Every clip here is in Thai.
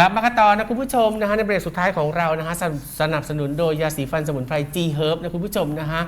กลับมากันต่อนะคุณผู้ชมนะฮะในเบรกสุดท้ายของเรานะฮะสนับสนับสนุนโดยยาสีฟันสมุนไพร G Herb นะคุณผู้ชมนะฮะ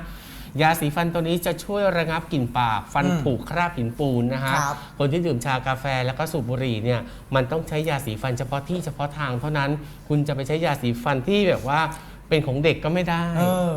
ยาสีฟันตัวนี้จะช่วยระงับกลิ่นปาก ฟันอืมผุคราบหินปูนนะฮะครับ คนที่ดื่มชากาแฟแล้วก็สูบบุหรี่เนี่ยมันต้องใช้ยาสีฟันเฉพาะที่เฉพาะทางเท่านั้น คุณจะไปใช้ยาสีฟันที่แบบว่าเป็นของเด็กก็ไม่ได้ เออ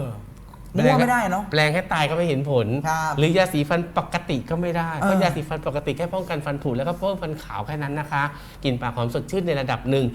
มั่วไม่ได้เนาะแปลงให้ตายก็ไม่เห็นผลครับหรือยาสีฟันปกติก็ไม่ได้เพราะเออยาสีฟันปกติแค่ป้องกันฟันผุแล้วก็เพิ่มฟันขาวแค่นั้นนะคะกลิ่นปากหอมสดชื่นในระดับหนึ่ง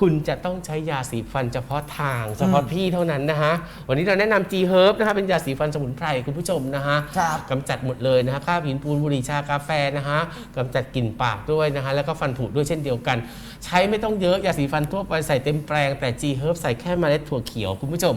คุณจะต้องใช้ยาสีฟันเฉพาะทาง เฉพาะที่เท่านั้นนะคะวันนี้เราแนะนำ G Herb นะคะเป็นยาสีฟันสมุนไพรคุณผู้ชมนะคะครับกำจัดหมดเลยนะคะคราบหินปูนบุหรี่ชากาแฟนะคะกำจัดกลิ่นปากด้วยนะคะแล้วก็ฟันผุด้วยเช่นเดียวกัน ใช้ไม่ต้องเยอะยาสีฟันทั่วไปใส่เต็มแปลงแต่ G Herb ใส่แค่เมล็ดถั่วเขียวคุณผู้ชม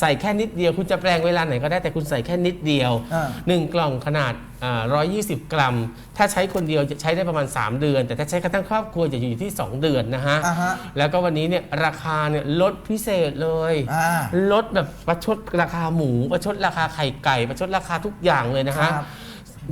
ใส่แค่นิดเดียวคุณจะแปลงเวลาไหนก็ได้แต่คุณใส่แค่นิดเดียวอ่า หนึ่งกล่องขนาดอ่า 120 กรัม ถ้าใช้คนเดียวจะใช้ได้ประมาณ 3 เดือน แต่ถ้าใช้กันทั้งครอบครัวจะอยู่ที่ 2 เดือนนะฮะ อ่าฮะแล้วก็วันนี้เนี่ยราคาเนี่ยลดพิเศษเลย อ่าลดแบบประชดราคาหมู ประชดราคาไข่ไก่ ประชดราคาทุกอย่างเลยนะฮะ ครับ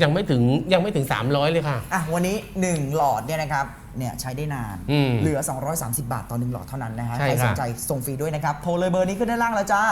ยังไม่ถึงยังไม่ถึง 300 เลยค่ะ อะวันนี้ 1 หลอดเนี่ยนะครับเนี่ยใช้ได้นาน อืมเหลือ 230 บาทต่อ 1 หลอดเท่านั้นนะฮะใช่ใครค่ะสนใจส่งฟรีด้วยนะครับ โทรเลยเบอร์นี้ขึ้นด้านล่างแล้วจ้า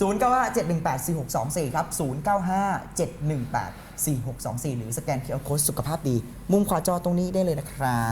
0957184624 ครับ 0957184624 หรือสแกนเคอร์โค้ดสุขภาพดี มุมขวาจอตรงนี้ได้เลยนะครั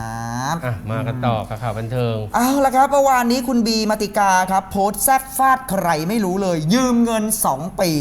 บอะมากันต่อกับข่าวบันเทิง เอาละครับเมื่อวานนี้คุณบีมาติกาครับ โพสต์แซดฟาดใครไม่รู้เลย ยืมเงิน 2 ปี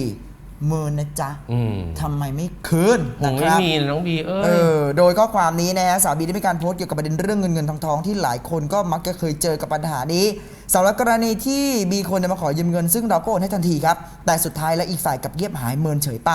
เมินนะจ๊ะอืม ทำไมไม่คืนคนะงคไม่รับ มีนะน้องบีเอ้เอย อโดยข้อความนี้นะฮะสาวบีได้มีการโพสต์เกี่ยวกับประเด็นเรื่องเงินเงินทองทองที่หลายคนก็มักจะเคยเจอกับปัญหานี้ สำหรับกรณีที่มีคนเนี่ยมาขอยืมเงิน ซึ่งเราก็โอนให้ทันทีครับ แต่สุดท้ายแล้วอีกฝ่ายกลับเงียบหายเมินเฉยไป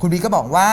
คุณบีก็บอกว่า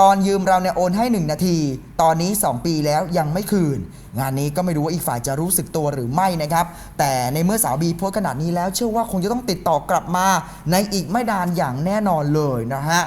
ตอนยืมเราเนี่ยโอนให้ 1 นาที ตอนนี้ 2 ปีแล้วยังไม่คืน งานนี้ก็ไม่รู้ว่าอีกฝ่ายจะรู้สึกตัวหรือไม่นะครับ แต่ในเมื่อสาวบีโพสต์ขนาดนี้แล้วเชื่อว่าคงจะต้องติดต่อกลับมาในอีกไม่นานอย่างแน่นอนเลยนะฮะ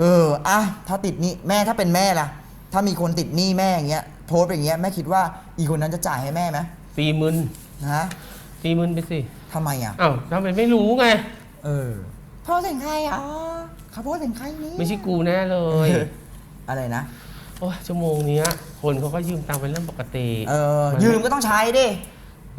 เอออะถ้าติดหนี้แม่ถ้าเป็นแม่ล่ะ ถ้ามีคนติดหนี้แม่อย่างเงี้ยโพสต์อย่างเงี้ยแม่คิดว่าอีคนนั้นจะจ่ายให้แม่ไหมตีมึนนะฮะ ตีมึนไปสิทำไมอะ อ้าวทำไมไม่รู้ไง เออโพสต์ถึงใครอะเขาโพสต์ถึงใครนี่ไม่ใช่กูแน่เลย อะไรนะ โอ้ยชั่วโมงเนี้ย คนเขาก็ยืมตังค์เป็นเรื่องปกติเออมันยืมก็ต้องใช้ดิ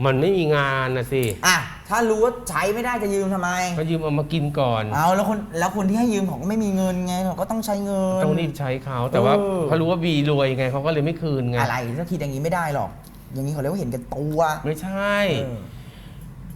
มันไม่มีงานนะสิอะ ถ้ารู้ว่าใช้ไม่ได้จะยืมทำไมก็ยืมเอามากินก่อน เอาแล้วคนแล้วคนที่ให้ยืมเขาก็ไม่มีเงินไงเขาก็ต้องใช้เงิน ต้องรีบใช้เขา แต่ว่าเออ เขารู้ว่าบีรวยไงเขาก็เลยไม่คืนไง อะไรถ้าคิดอย่างนี้ไม่ได้หรอก อย่างนี้เขาเรียกว่าเห็นแกันตัว ไม่ใช่ เออ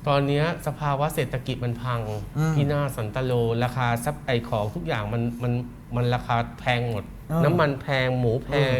ตอนเนี้ยสภาวะเศรษฐกิจมันพังอืมพินาศสันตโล ราคาซับไอของทุกอย่างมันมันมันราคาแพงหมดเออน้ำมันแพงหมูแพง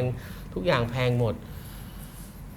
ทุกอย่างแพงหมด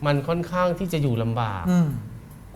มันค่อนข้างที่จะอยู่ลำบากอืม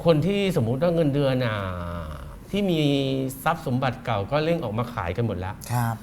คนที่สมมุติว่าเงินเดือนอะที่มีทรัพย์สมบัติเก่าก็เร่งออกมาขายกันหมดแล้วครับ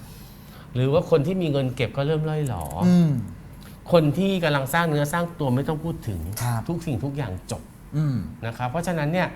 หรือว่าคนที่มีเงินเก็บก็เริ่มล่อยหลอออืมคนที่กำลังสร้างเนื้อสร้างตัวไม่ต้องพูดถึงครับทุกสิ่งทุกอย่างจบอืมนะครับเพราะฉะนั้นเนี่ย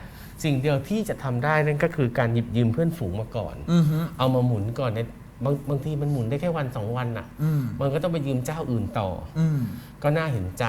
สิ่งเดียวที่จะทำได้นั่นก็คือการหยิบยืมเพื่อนฝูงมาก่อนอืมฮึเอามาหมุนก่อนในบางบางทีมันหมุนได้แค่วันสองวันอะอืมมันก็ต้องไปยืมเจ้าอื่นต่ออืมก็น่าเห็นใจ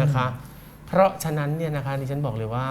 นะคะ เพราะฉะนั้นเนี่ยนะคะดิฉันบอกเลยว่า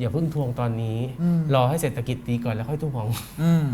อย่าเพิ่งทวงตอนนี้อืมรอให้เศรษฐกิจดีก่อนแล้วค่อยทวงอืม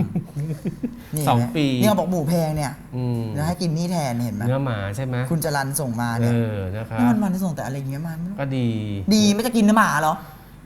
นี่สองนะปีเนี่ยบอกหมูแพงเนี่ยอืมแล้วให้กินนี่แทนเห็นไหมเนื้อหมาใช่ไหมคุณจรันส่งมาเอเนี่ยอนะคะนี่มันมันส่งแต่อะไรเงี้ยมาไม่รู้ก็ดี ดีไม่จะกินเนื้อหมาเหรอ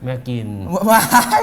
แม่กิน ว้าย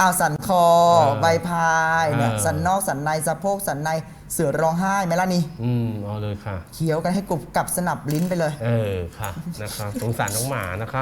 อ้าวสันคอเออใบพายเนี่ยเออสันนอกสันในสะโพกสันใน เสือร้องไห้ไหมล่ะนี่อืมเอาเลยค่ะ เคี้ยวกันให้กรุบกลับสนับลิ้นไปเลย เออค่ะนะคะสงสารน้องหมานะคะ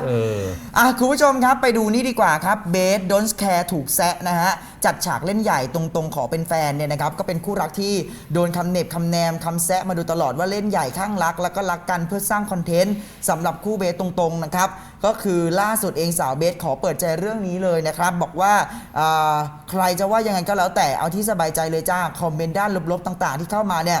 เอออะคุณผู้ชมครับไปดูนี่ดีกว่าครับเบส Don't Care ถูกแซะนะฮะ จัดฉากเล่นใหญ่ตรงๆ ขอเป็นแฟนเนี่ยนะครับ ก็เป็นคู่รักที่โดนคำเหน็บคำแนมคำแซะมาดูตลอดว่าเล่นใหญ่ข้างรัก แล้วก็รักกันเพื่อสร้างคอนเทนต์สำหรับคู่เบสตรงๆนะครับ ก็คือล่าสุดเองสาวเบสขอเปิดใจเรื่องนี้เลยนะครับ บอกว่าอ่า ใครจะว่ายังไงก็แล้วแต่เอาที่สบายใจเลยจ้า คอมเมนต์ด้านลบๆต่าง ๆ ที่เข้ามาเนี่ย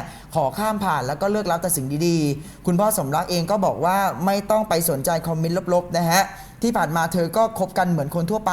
ขอข้ามผ่านแล้วก็เลือกรับแต่สิ่งดีๆ คุณพ่อสมรักเองก็บอกว่าไม่ต้องไปสนใจคอมเมนต์ลบๆนะฮะที่ผ่านมาเธอก็คบกันเหมือนคนทั่วไป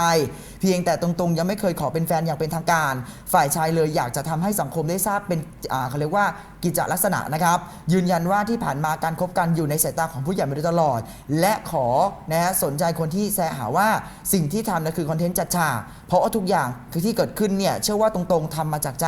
เพียงแต่ตรงๆ ยังไม่เคยขอเป็นแฟนอย่างเป็นทางการ ฝ่ายชายเลยอยากจะทำให้สังคมได้ทราบเป็นอ่าเขาเรียกว่ากิจลักษณะนะครับ ยืนยันว่าที่ผ่านมาการคบกันอยู่ในสายตาของผู้ใหญ่มาโดยตลอด และขอนะฮะสนใจคนที่แซะหาว่าสิ่งที่ทำนะคือคอนเทนต์จัดฉาก เพราะว่าทุกอย่างคือที่เกิดขึ้นเนี่ยเชื่อว่าตรงๆทำมาจากใจ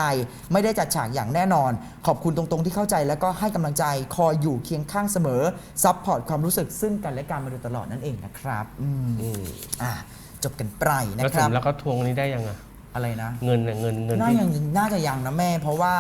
ไม่ได้จัดฉากอย่างแน่นอน ขอบคุณตรงๆที่เข้าใจแล้วก็ให้กำลังใจคอยอยู่เคียงข้างเสมอซัพพอร์ตความรู้สึกซึ่งกันและกันมาโดยตลอดนั่นเองนะครับ อืมอืมอะ จบกันไปนะแล้วคสรับมแล้วก็ทวงนี้ได้ยังอะอะไรนะ เงินน่ะเงินเงินน่าที่ยังน่าจะยังนะแม่ เพราะว่า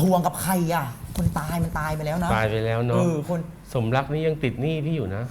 ทวงกับใครอะ คนตายมันตายไปแล้วนะตายไปแล้วเอเนาะอคน สมรักนี่ยังติดหนี้พี่อยู่นะ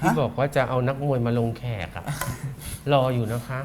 ฮะพี่บอกว่าจะเอานักมวยมาลงแขกอะรออยู่นะคะ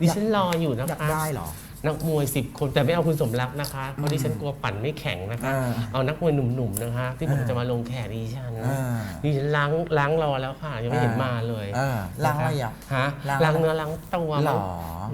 ดิฉันรออยู่นะอยากคะได้เหรอ นักมวยสิบคนแต่ไม่เอาคุณสมรักนะคะ เพราะดิฉันกลัวปั่นไม่แข็งนะคะ อ่าเอานักมวยหนุ่มๆนะคะ ที่ผมอ่าจะมาลงแขกดิฉันอ่า ดิฉันล้างล้างรอแล้วค่ะ ยังไม่เห็นมาเลยเออล้างอะไรอะ ฮะล้างล้างเนื้อล้างตัวหรอ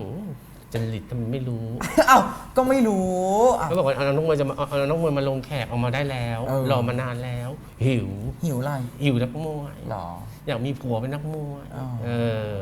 อืมจริตทำไมไม่รู้เอ้าก็ไม่รู้อะ เขาบอกว่าเอานักมวยจะมาเอาเอานักมวยมาลงแขกเอามาได้แล้วเออ รอมานานแล้ว หิวหิวอะไรหิวนักมวยหรอ อยากมีผัวเป็นนักมวยอ๋อ เออ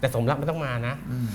แต่สมรักไม่ต้องมานะ อืม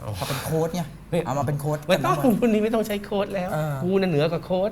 เอาเขาเป็นโค้ดเนี่ยไม่เอามาเป็นโค้ดไม่ต้องกันนะวันนี้ไม่ต้องใช้โค้ดแล้ว เออ กูน่ะเหนือกว่าโค้ด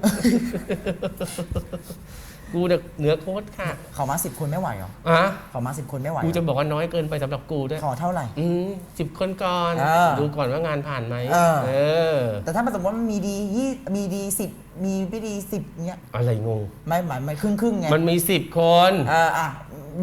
กูน่ะเหนือโค้ดค่ะขอมาสิบคนไม่ไหวเหรออะขอมาสิบคนไม่ไหวเหรกูอจะบอกว่าน้อยเกินไปสำหรับกูด้วย ขอเท่าไหร่ อืมสิบคนก่อนเออดูก่อนว่างานผ่านไหมเออ เออ แต่ถ้ามันสมมติว่ามันมีดียี่มีดีสิบมีไม่ดีสิบเนี้ยอะไรงง ไม่หมายไม่ครึ่งครึ่งๆไงมันมีสิบคน เอออะ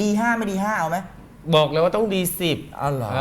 ดีห้าไม่ดีห้าเอาไหม บอกแล้วว่าต้องดีสิบอ๋อเหรอเอ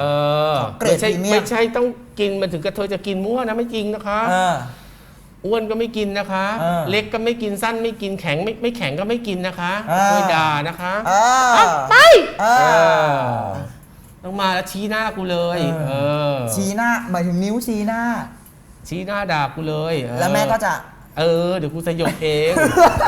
อเกรดไม่ใช่พรีเมียม ไม่ใช่ต้องกินมันถึงกระเทยจะกินมั่วนะไม่จริงนะคะ เออ อ้วนก็ไม่กินนะคะ เออเล็กก็ไม่กินสั้นไม่กินแข็งไม่ไม่แข็งก็ไม่กินนะคะเออเคยด่านะคะเออไปเอเออ อต้องมาแล้วชี้หน้ากูเลยเออ เออชี้หน้าหมายถึงนิ้วชี้หน้า ชี้หน้าด่ากูเลยเออแล้วแม่ก็จะ เออเดี๋ยวกูสยบเอง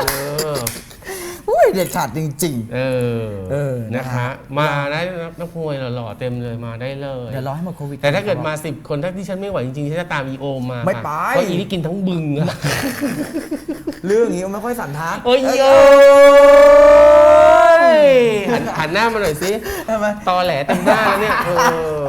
เออ อุ้ยเด็ดขาดจริงเออเออนะนะคะ คะ มาได้นักมวยหล่อๆเต็มเลยมาได้เลยๆเดี๋ยวรอให้หมดโควิด แต่ถ้าเกิดมาสิบคนถ้าที่ฉันไม่ไหวจริงๆฉันจะตามอีโอมมาไม่ไป เพราะอีนี่กินทั้งบึงอะ เรื่องนี้ไม่ค่อยสันทัดโอ้ยโอ้ยหันหันหน้ามาหน่อยสิทำไมตอแหลเต็มหน้าแล้วเนี่ยเออ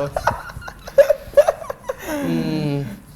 อืม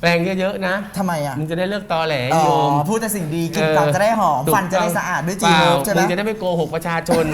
แปรงเยอะๆนะทำไมอะมึงจะได้เลิกตอแหลอ๋อโยมพูดแต่สิ่งดีกินปากจะได้หอมถูกฟันจะได้ต้องสะอาดด้วยจีเปล่าเฮิร์บใช่ไหมมึงจะได้ไม่โกหกประชาชน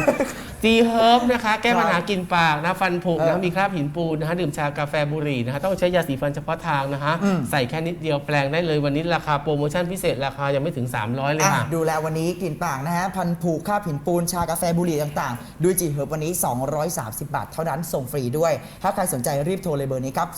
จีเฮิร์บนะคะ แก้ปัญหากินปากนะฟันผุเออนะมีคราบหินปูนนะคะดื่มชากาแฟบุหรี่นะคะต้องใช้ยาสีฟันเฉพาะทางนะคะอืมใส่แค่นิดเดียวแปลงได้เลยวันนี้ราคาโปรโมชั่นพิเศษราคายังไม่ถึง 300 เลยอะค่ะ ดูแลวันนี้กลิ่นปากนะฮะพันผูกค่าผินปูนชากาแฟบุหรี่ต่างๆ ด้วยจีเฮิร์บวันนี้ 230 บาท เท่านั้นส่งฟรีด้วย ถ้าใครสนใจรีบโทรเลยเบอร์นี้ครับ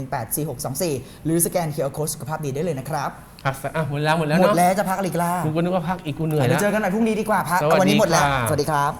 0957184624 หรือสแกนเคอร์โคสุขภาพดีได้เลยนะครับ พักสักอะหมดแล้วหมดแล้วหมดเนาะแล้วจะพักอะไรอีกล่ะกูก็นึกว่าพักอีกกูเหนื่อยเดี๋แล้วยวเจอกันใหม่พรุ่งนี้ดีกว่าพักสวัสดีวันนี้หมดแล้ว ค่ะ สวัสดีครับ